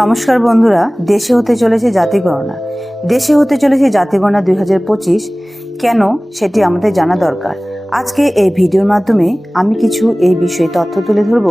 নমস্কার বন্ধুরা, দেশে হতে চলেছে জাতি গণনা দেশে হতে চলেছে জাতি গণনা দুই হাজার পঁচিশ, কেন সেটি আমাদের জানা দরকার। আজকে এই ভিডিওর মাধ্যমে আমি কিছু এই বিষয়ে তথ্য তুলে ধরব,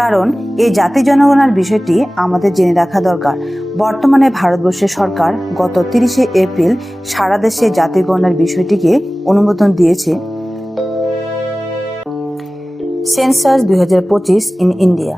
কারণ এই জাতি জনগণনার বিষয়টি আমাদের জেনে রাখা দরকার। বর্তমানে ভারতবর্ষের সরকার গত তিরিশে এপ্রিল সারা দেশে জাতি গণনার বিষয়টিকে অনুমোদন দিয়েছে। সেন্সাস দুই হাজার পঁচিশ ইন ইন্ডিয়া।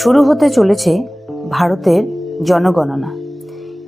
শুরু হতে চলেছে ভারতের জনগণনা।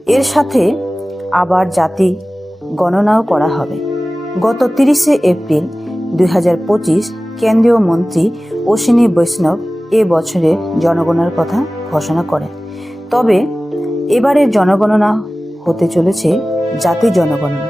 এর সাথে আবার জাতি গণনাও করা হবে। গত তিরিশে এপ্রিল দুই হাজার পঁচিশ কেন্দ্রীয় মন্ত্রী অশ্বিনী বৈষ্ণব এ বছরের জনগণনার কথা ঘোষণা করেন। তবে এবারের জনগণনা হতে চলেছে জাতি জনগণনা।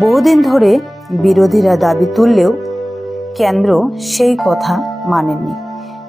বহুদিন ধরে বিরোধীরা দাবি তুললেও কেন্দ্র সেই কথা মানেননি।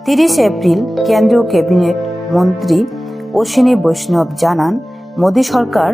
তিরিশ এপ্রিল কেন্দ্রীয় ক্যাবিনেট মন্ত্রী অশ্বিনী বৈষ্ণব জানান, মোদী সরকার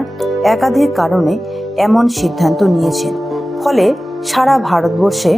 একাধিক কারণে এমন সিদ্ধান্ত নিয়েছেন। ফলে সারা ভারতবর্ষে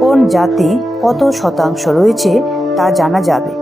কোন জাতি কত শতাংশ রয়েছে তা জানা যাবে।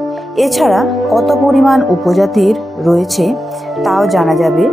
এছাড়া কত পরিমাণ উপজাতির রয়েছে তাও জানা যাবে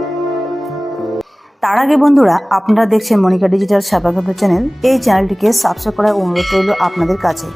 তার আগে বন্ধুরা, আপনারা দেখছেন মনিকা ডিজিটাল সাপাগত চ্যানেল। এই চ্যানেলটিকে সাবস্ক্রাইব করার অনুরোধ রইল আপনাদের কাছে।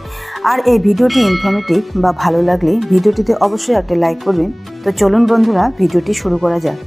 আর এই ভিডিওটি ইনফরমেটিভ বা ভালো লাগলে ভিডিওটিতে অবশ্যই একটা লাইক করবেন। তো চলুন বন্ধুরা, ভিডিওটি শুরু করা যাক।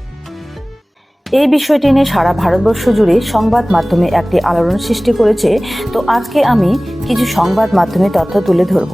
এই বিষয়টি নিয়ে সারা ভারতবর্ষ জুড়ে সংবাদ মাধ্যমে একটি আলোড়ন সৃষ্টি করেছে। তো আজকে আমি কিছু সংবাদ মাধ্যমে তথ্য তুলে ধরব।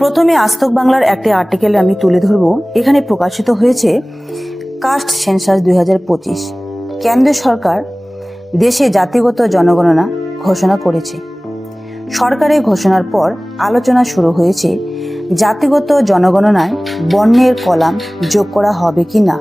প্রথমে আস্তক বাংলার একটি আর্টিকেল আমি তুলে ধরব। এখানে প্রকাশিত হয়েছে কাস্ট সেন্সাস দুই হাজার পঁচিশ। কেন্দ্র সরকার দেশে জাতিগত জনগণনা ঘোষণা করেছে। সরকারের ঘোষণার পর আলোচনা শুরু হয়েছে, জাতিগত জনগণনায় বর্ণের কলাম যোগ করা হবে কি না,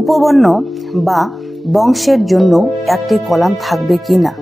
উপবর্ণ বা বংশের জন্য একটি কলাম থাকবে কি না,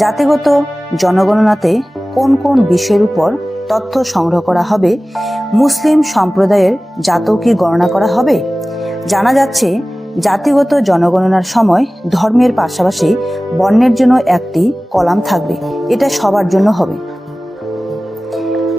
জাতিগত জনগণনাতে কোন কোন বিষয়ের উপর তথ্য সংগ্রহ করা হবে, মুসলিম সম্প্রদায়ের জাতও কি গণনা করা হবে? জানা যাচ্ছে, জাতিগত জনগণনার সময় ধর্মের পাশাপাশি বর্ণের জন্য একটি কলাম থাকবে। এটা সবার জন্য হবে।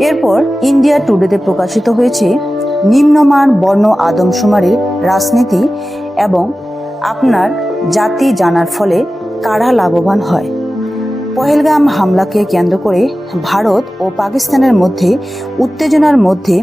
এরপর ইন্ডিয়া টুডেতে প্রকাশিত হয়েছে নিম্নমান বর্ণ আদমশুমারির রাজনীতি এবং আপনার জাতি জানার ফলে কারা লাভবান হয়। পহেলগাম হামলাকে কেন্দ্র করে ভারত ও পাকিস্তানের মধ্যে উত্তেজনার মধ্যে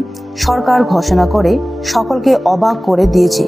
সরকার ঘোষণা করে সকলকে অবাক করে দিয়েছে,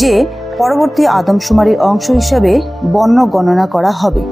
যে পরবর্তী আদমশুমারির অংশ হিসেবে বর্ণ গণনা করা হবে,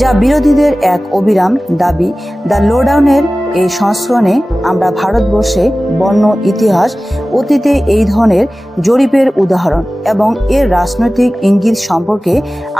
যা বিরোধীদের এক অবিরাম দাবি। দ্য লোডাউনের এই সংস্করণে আমরা ভারতবর্ষে বর্ণ ইতিহাস, অতীতে এই ধরনের জরিপের উদাহরণ এবং এর রাজনৈতিক ইঙ্গিত সম্পর্কে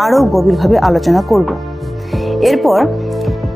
আরও গভীরভাবে আলোচনা করব। এরপর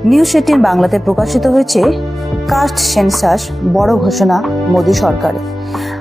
নিউজ এইটিন বাংলাতে প্রকাশিত হয়েছে কাস্ট সেন্সাস বড় ঘোষণা মোদী সরকারের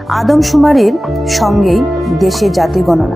আদমশুমারির সঙ্গেই দেশে জাতি গণনা।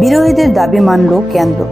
বিরোধীদের দাবি মানল কেন্দ্র।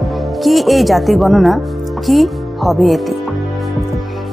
কি এই জাতি গণনা? কি হবে এতে?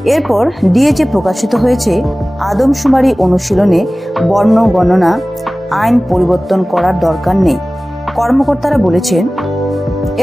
এরপর ডিএজে প্রকাশিত হয়েছে আদমশুমারি অনুশীলনে বর্ণ গণনা আইন পরিবর্তন করার দরকার নেই। কর্মকর্তারা বলেছেন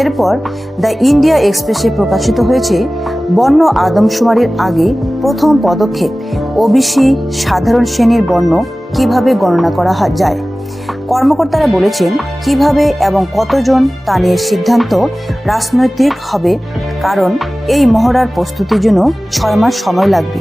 এরপর দ্য ইন্ডিয়া এক্সপ্রেসে প্রকাশিত হয়েছে বর্ণ আদমশুমারির আগে প্রথম পদক্ষেপ, ওবিসি সাধারণ শ্রেণির বর্ণ কীভাবে গণনা করা যায়। কর্মকর্তারা বলেছেন, কীভাবে এবং কতজন তা নিয়ে সিদ্ধান্ত রাজনৈতিক হবে, কারণ এই মহড়ার প্রস্তুতির জন্য ছয় মাস সময় লাগবে।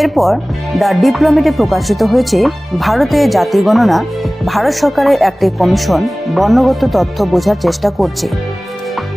এরপর দ্য ডিপ্লোমেটে প্রকাশিত হয়েছে ভারতে জাতি গণনা ভারত সরকারের একটি কমিশন বর্ণগত তথ্য বোঝার চেষ্টা করছে।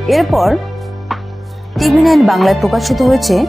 এরপর টিভি নাইন বাংলায় প্রকাশিত হয়েছে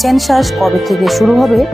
সেন্সাস কবে থেকে শুরু হবে,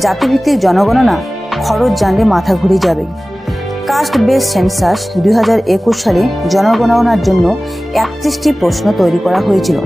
জাতিভিত্তিক জনগণনা, খরচ জানলে মাথা ঘুরে যাবে। কাস্ট বেস সেন্সাস দুই হাজার একুশ সালে জনগণনার জন্য একত্রিশটি প্রশ্ন তৈরি করা হয়েছিল।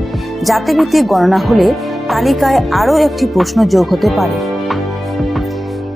জাতিভিত্তিক গণনা হলে তালিকায় আরও একটি প্রশ্ন যোগ হতে পারে।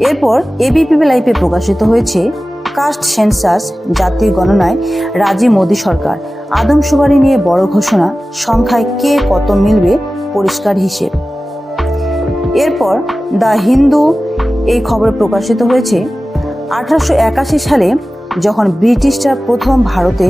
এরপর এবিপি লাইফে প্রকাশিত হয়েছে কাস্ট সেন্সাস জাতীয় গণনায় রাজি মোদী সরকার। আদমশুমারি নিয়ে বড় ঘোষণা, সংখ্যায় কে কত মিলবে পরিষ্কার হিসেব। এরপর দ্য হিন্দু এই খবর প্রকাশিত হয়েছে। আঠারোশো একাশি সালে যখন ব্রিটিশরা প্রথম ভারতে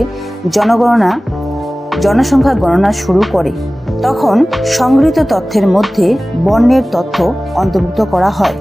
জনগণনা, জনসংখ্যা গণনা শুরু করে, তখন সংগৃহীত তথ্যের মধ্যে বর্ণের তথ্য অন্তর্ভুক্ত করা হয়।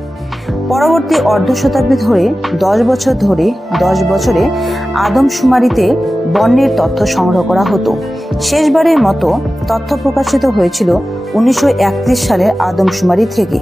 পরবর্তী অর্ধ শতাব্দী ধরে দশ বছর ধরে দশ বছরে আদমশুমারিতে বর্ণের তথ্য সংগ্রহ করা হতো। শেষবারের মতো তথ্য প্রকাশিত হয়েছিল উনিশশো একত্রিশ সালের আদমশুমারি থেকে,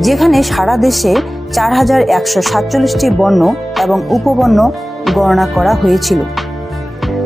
যেখানে সারা দেশে চার হাজার একশো সাতচল্লিশটি বর্ণ এবং উপবর্ণ গণনা করা হয়েছিল।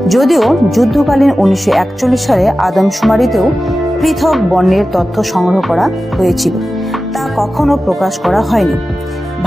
যদিও যুদ্ধকালীন উনিশশো একচল্লিশ সালে আদমশুমারিতেও পৃথক বর্ণের তথ্য সংগ্রহ করা হয়েছিল। তা কখনো প্রকাশ করা হয়নি।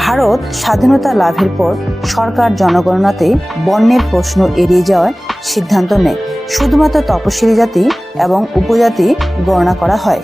ভারত স্বাধীনতা লাভের পর সরকার জনগণনাতে বর্ণের প্রশ্ন এড়িয়ে যাওয়ার সিদ্ধান্ত নেয়। শুধুমাত্র তপশিলি জাতি এবং উপজাতি গণনা করা হয়।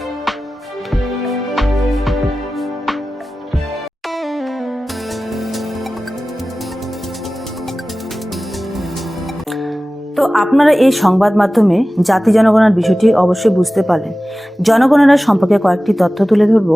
তো আপনারা এই সংবাদ মাধ্যমে জাতি জনগণনার বিষয়টি অবশ্যই বুঝতে পারলেন। জনগণনা সম্পর্কে কয়েকটি তথ্য তুলে ধরব।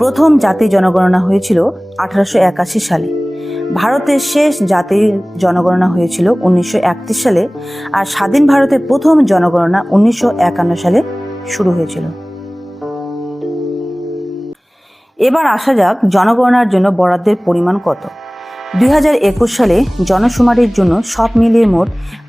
প্রথম জাতি জনগণনা হয়েছিল আঠারোশো একাশি সালে। ভারতের শেষ জাতির জনগণনা হয়েছিল উনিশশো একত্রিশ সালে আর স্বাধীন ভারতের প্রথম জনগণনা উনিশশো একান্ন সালে শুরু হয়েছিল। এবার আসা যাক জনগণনার জন্য বরাদ্দের পরিমাণ কত। দুই হাজার একুশ সালে জনশুমারির জন্য সব মিলিয়ে মোট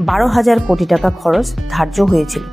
বারো হাজার কোটি টাকা খরচ ধার্য হয়েছিল।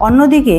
অন্যদিকে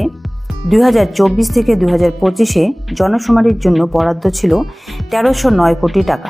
দুই হাজার চব্বিশ থেকে দুই হাজার পঁচিশে জনশুমারির জন্য বরাদ্দ ছিল তেরোশো নয় কোটি টাকা।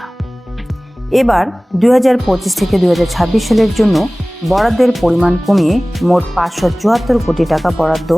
এবার দুই হাজার পঁচিশ থেকে দুই হাজার ছাব্বিশ সালের জন্য বরাদ্দের পরিমাণ কমিয়ে মোট পাঁচশো চুয়াত্তর কোটি টাকা বরাদ্দ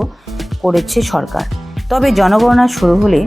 করেছে সরকার। তবে জনগণনা শুরু হলে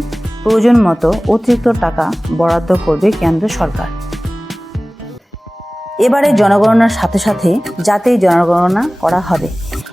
প্রয়োজন মতো অতিরিক্ত টাকা বরাদ্দ করবে কেন্দ্র সরকার। এবারে জনগণনার সাথে সাথে জাতি জনগণনা করা হবে।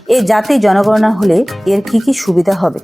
এই জাতি জনগণনা হলে এর কি কি সুবিধা হবে?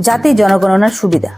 জাতি জনগণনার সুবিধা।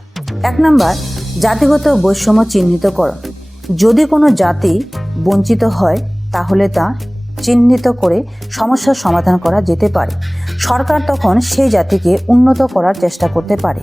এক নম্বর, জাতিগত বৈষম্য চিহ্নিতকরণ। যদি কোনো জাতি বঞ্চিত হয়, তাহলে তা চিহ্নিত করে সমস্যার সমাধান করা যেতে পারে। সরকার তখন সেই জাতিকে উন্নত করার চেষ্টা করতে পারে।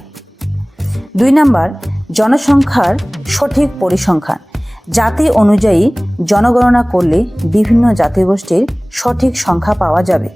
দুই নাম্বার, জনসংখ্যার সঠিক পরিসংখ্যান। জাতি অনুযায়ী জনগণনা করলে বিভিন্ন জাতিগোষ্ঠীর সঠিক সংখ্যা পাওয়া যাবে।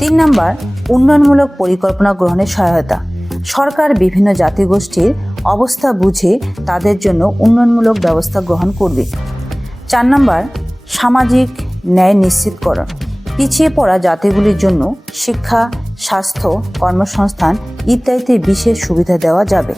তিন নম্বর, উন্নয়নমূলক পরিকল্পনা গ্রহণের সহায়তা। সরকার বিভিন্ন জাতিগোষ্ঠীর অবস্থা বুঝে তাদের জন্য উন্নয়নমূলক ব্যবস্থা গ্রহণ করবে। চার নম্বর, সামাজিক ন্যায় নিশ্চিতকরণ। পিছিয়ে পড়া জাতিগুলির জন্য শিক্ষা, স্বাস্থ্য, কর্মসংস্থান ইত্যাদিতে বিশেষ সুবিধা দেওয়া যাবে।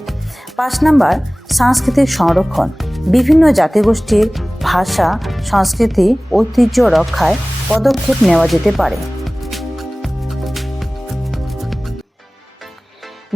পাঁচ নম্বর, সাংস্কৃতিক সংরক্ষণ। বিভিন্ন জাতিগোষ্ঠীর ভাষা, সংস্কৃতি, ঐতিহ্য রক্ষায় পদক্ষেপ নেওয়া যেতে পারে।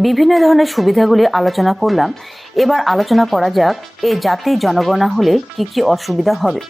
বিভিন্ন ধরনের সুবিধাগুলি আলোচনা করলাম। এবার আলোচনা করা যাক এই জাতি জনগণনা হলে কি কি অসুবিধা হবে?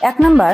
এক নম্বর,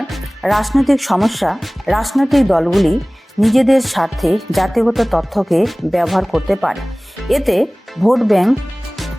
রাজনৈতিক সমস্যা, রাজনৈতিক দলগুলি নিজেদের স্বার্থে জাতিগত তথ্যকে ব্যবহার করতে পারে। এতে ভোট ব্যাংক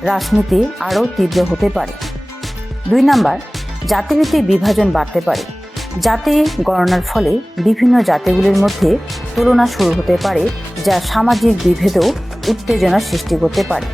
রাজনীতি আরও তীব্র হতে পারে। দুই নাম্বার, জাতিভিত্তিক বিভাজন বাড়তে পারে। জাতি গণনার ফলে বিভিন্ন জাতিগুলির মধ্যে তুলনা শুরু হতে পারে, যা সামাজিক বিভেদও উত্তেজনা সৃষ্টি করতে পারে।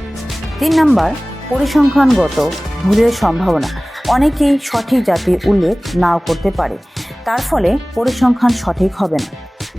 তিন নাম্বার, পরিসংখ্যানগত ভুলের সম্ভাবনা। অনেকেই সঠিক জাতির উল্লেখ নাও করতে পারে, তার ফলে পরিসংখ্যান সঠিক হবে না।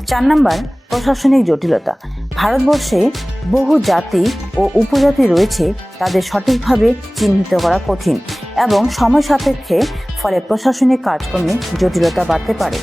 চার নাম্বার, প্রশাসনিক জটিলতা। ভারতবর্ষে বহু জাতি ও উপজাতি রয়েছে তাদের সঠিকভাবে চিহ্নিত করা কঠিন এবং সময় সাপেক্ষে ফলে প্রশাসনিক কাজকর্মে জটিলতা বাড়তে পারে।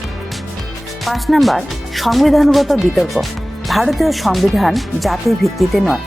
পাঁচ নাম্বার, সংবিধানগত বিতর্ক। ভারতীয় সংবিধান জাতির ভিত্তিতে নয়,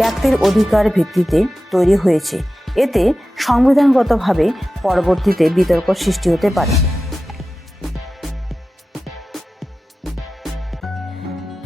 ব্যক্তির অধিকার ভিত্তিতে তৈরি হয়েছে। এতে সংবিধানগতভাবে পরবর্তীতে বিতর্ক সৃষ্টি হতে পারে।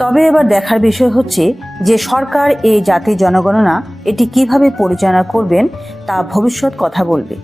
তবে এবার দেখার বিষয় হচ্ছে যে সরকার এই জাতির জনগণনা এটি কীভাবে পরিচালনা করবেন তা ভবিষ্যৎ কথা বলবে।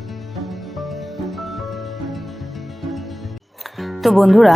তো বন্ধুরা,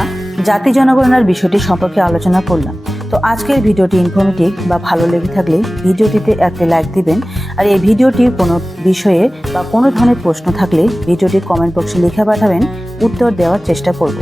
জাতি জনগণনার বিষয়টি সম্পর্কে আলোচনা করলাম। তো আজকের ভিডিওটি ইনফরমেটিভ বা ভালো লেগে থাকলে ভিডিওটিতে একটি লাইক দিবেন। আর এই ভিডিওটির কোনো বিষয়ে বা কোনো ধরনের প্রশ্ন থাকলে ভিডিওটি কমেন্ট বক্সে লিখে পাঠাবেন। উত্তর দেওয়ার চেষ্টা করব।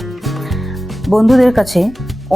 বন্ধুদের কাছে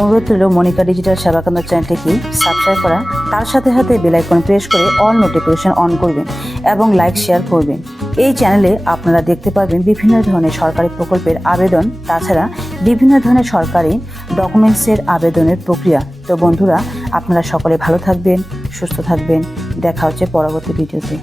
অনুরোধ রইল মনিকা ডিজিটাল সেবাকেন্দ্র চ্যানেলটিকে সাবস্ক্রাইব করা। তার সাথে সাথে বেলাইকন প্রেস করে অল নোটিফিকেশন অন করবেন এবং লাইক শেয়ার করবেন। এই চ্যানেলে আপনারা দেখতে পারবেন বিভিন্ন ধরনের সরকারি প্রকল্পের আবেদন। তাছাড়া বিভিন্ন ধরনের সরকারি ডকুমেন্টসের আবেদনের প্রক্রিয়া। তো বন্ধুরা আপনারা সকলে ভালো থাকবেন সুস্থ থাকবেন। দেখা হচ্ছে পরবর্তী ভিডিওতে।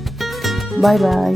Bye bye.